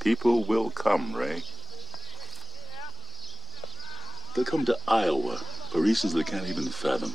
People will come, Ray. They'll come to Iowa for reasons they can't even fathom.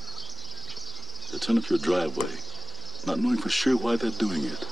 They'll turn up your driveway, not knowing for sure why they're doing it.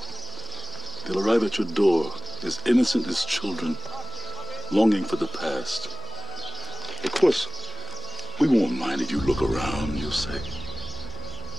They'll arrive at your door as innocent as children, longing for the past. Of course, we won't mind if you look around, you'll say.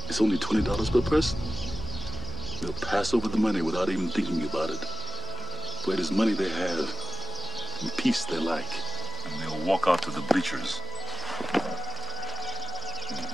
It's only $20 per person. They'll pass over the money without even thinking about it. For it is money they have and peace they like. And they'll walk out to the bleachers.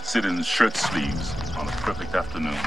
Sit in shirt sleeves on a perfect afternoon.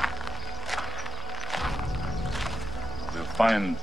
They'll find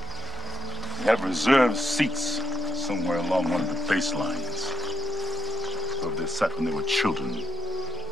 they have reserved seats somewhere along one of the baselines. Where they sat when they were children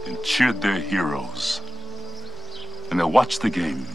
and cheered their heroes. And they'll watch the game.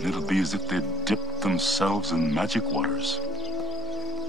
And it'll be as if they'd dipped themselves in magic waters.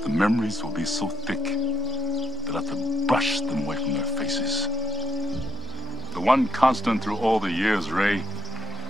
The memories will be so thick they'll have to brush them away from their faces. The one constant through all the years, Ray,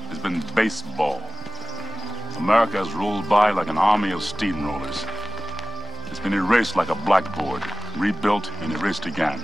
has been baseball. America has rolled by like an army of steamrollers. It's been erased like a blackboard, rebuilt and erased again.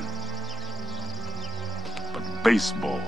But baseball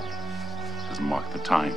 has marked the time.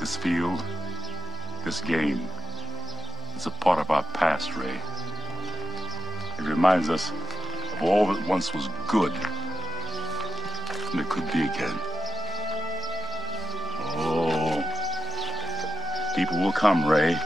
This field, this game, is a part of our past, Ray. It reminds us of all that once was good, and it could be again. Oh, people will come, Ray.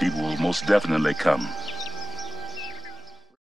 People will most definitely come.